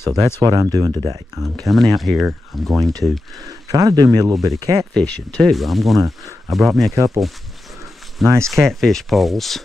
So that's what I'm doing today. I'm coming out here. I'm going to try to do me a little bit of catfishing too. I'm going to, I brought me a couple nice catfish poles.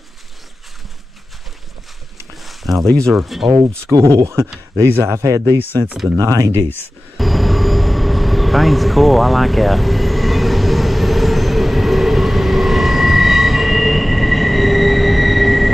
Now these are old school. these I've had these since the 90s. Train's cool. I like that.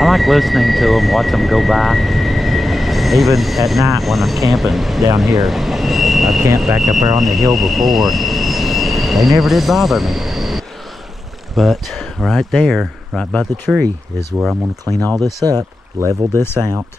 I like listening to them, watch them go by. Even at night when I'm camping down here. I've camped back up there on the hill before. They never did bother me. But right there, right by the tree, is where I'm going to clean all this up, level this out.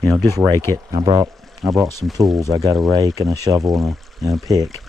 You know, just rake it. I brought I brought some tools. I got a rake and a shovel and a, and a pick.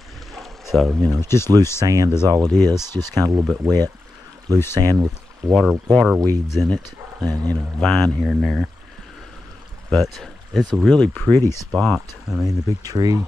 So, you know, just loose sand is all it is. Just kind of a little bit wet. Loose sand with water water weeds in it. And, you know, vine here and there. But it's a really pretty spot. I mean, the big tree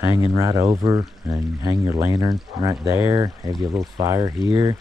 hanging right over and hang your lantern right there. Have your little fire here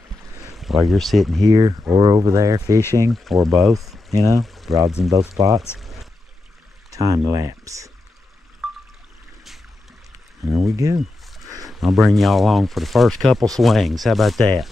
while you're sitting here or over there fishing or both, you know, rods in both spots. Time lapse. There we go. I'll bring y'all along for the first couple swings. How about that?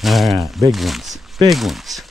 All right, big ones, big ones.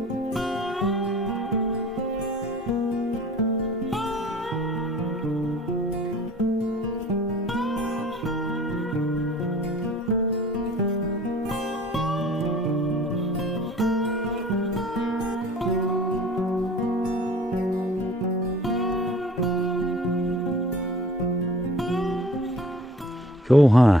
Cool, huh?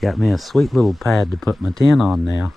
Got me a sweet little pad to put my tent on now.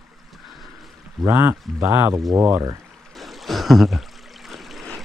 Right by the water.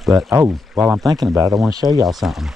but, oh, while I'm thinking about it, I want to show y'all something.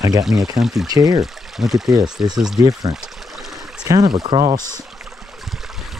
I got me a comfy chair. Look at this. This is different. It's kind of a cross,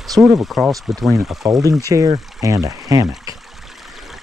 sort of a cross between a folding chair and a hammock.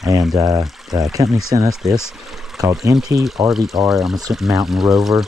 And uh, the company sent us this called MTRVR. I'm a Mountain Rover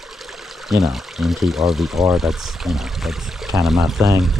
you know, MTRVR, that's, you know, that's kind of my thing.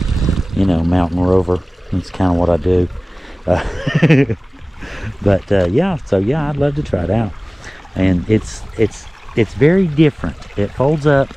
You know, mountain rover, that's kind of what I do. Uh, but, uh, yeah, so yeah, I'd love to try it out. And it's, it's, it's very different. It folds up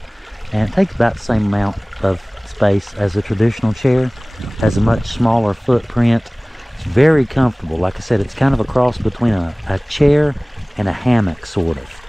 and it takes about the same amount of space as a traditional chair. Has a much smaller footprint. It's very comfortable. Like I said, it's kind of a cross between a, a chair and a hammock, sort of.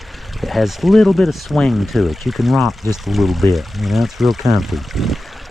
It has a little bit of swing to it. You can rock just a little bit. You know, it's real comfy.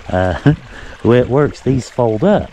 Uh, the way it works, these fold up.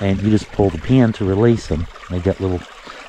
And you just pull the pin to release them. They got little...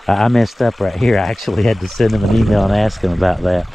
I messed up right here. I actually had to send them an email and ask them about that.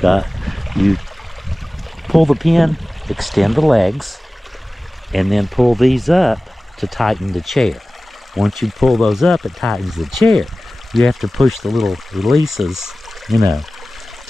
Uh, you pull the pin, extend the legs, and then pull these up to tighten the chair. Once you pull those up, it tightens the chair. You have to push the little releases, you know,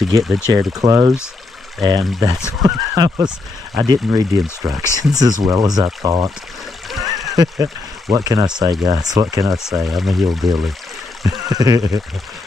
to get the chair to close. And that's what I was, I didn't read the instructions as well as I thought. what can I say, guys? What can I say? I'm a hillbilly.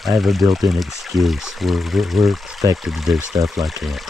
I have a built-in excuse. We're, we're expected to do stuff like that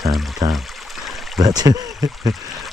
time to time. But,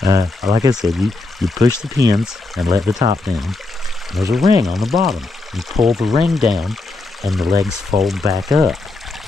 uh, like I said, you, you push the pins and let the top down. There's a ring on the bottom. You pull the ring down and the legs fold back up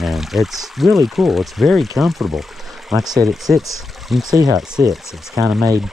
and it's really cool. It's very comfortable. Like I said it sits you can see how it sits. It's kind of made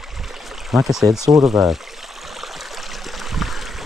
like I said sort of a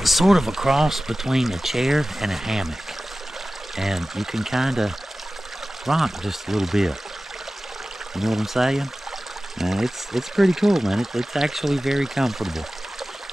sort of a cross between a chair and a hammock. And you can kind of rock just a little bit. You know what I'm saying? Uh, it's it's pretty cool man. It, it's actually very comfortable.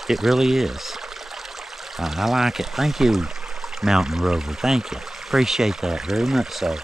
It really is. Uh, I like it. Thank you Mountain Rover. Thank you appreciate that very much so.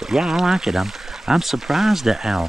But yeah, I like it. I'm I'm surprised at how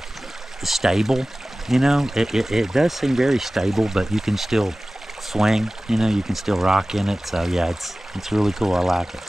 stable, you know, it, it, it does seem very stable, but you can still swing, you know, you can still rock in it. So yeah, it's it's really cool. I like it.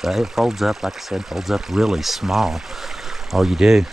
But it folds up, like I said, folds up really small. All you do,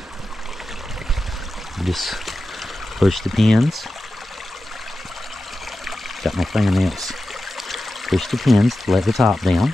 you just push the pins. Got my fingernails Push the pins to let the top down.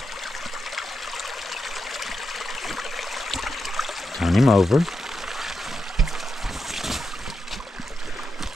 Turn him over.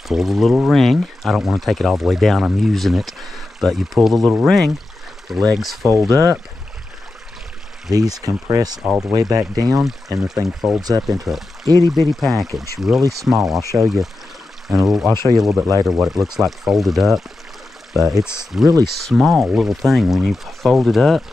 Pull the little ring. I don't want to take it all the way down. I'm using it. But you pull the little ring. The legs fold up. These compress all the way back down. And the thing folds up into a itty bitty package. Really small. I'll show you. And I'll show you a little bit later what it looks like folded up. But it's really small little thing when you fold it up.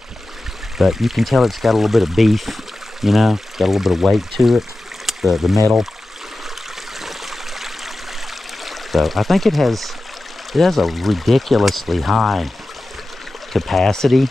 But you can tell it's got a little bit of beef, you know, got a little bit of weight to it, the, the metal. So I think it has, it has a ridiculously high capacity.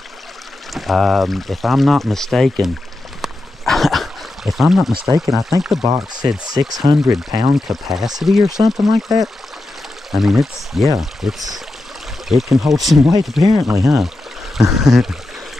Um, if I'm not mistaken, if I'm not mistaken, I think the box said 600 pound capacity or something like that. I mean, it's, yeah, it's, it can hold some weight apparently, huh?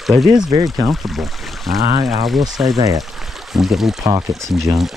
but it is very comfortable. I, I will say that. You get little pockets and junk.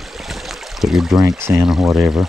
Put your drinks in or whatever.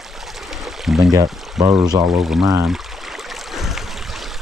I've been got burrs all over mine.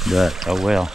But, oh well.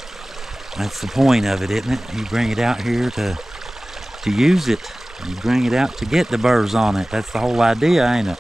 That's the point of it, isn't it? You bring it out here to to use it. You bring it out to get the burrs on it. That's the whole idea, ain't it?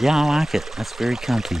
Yeah, I like it. That's very comfy.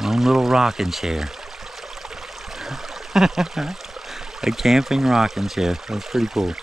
My own little rocking chair. a camping rocking chair. That's pretty cool.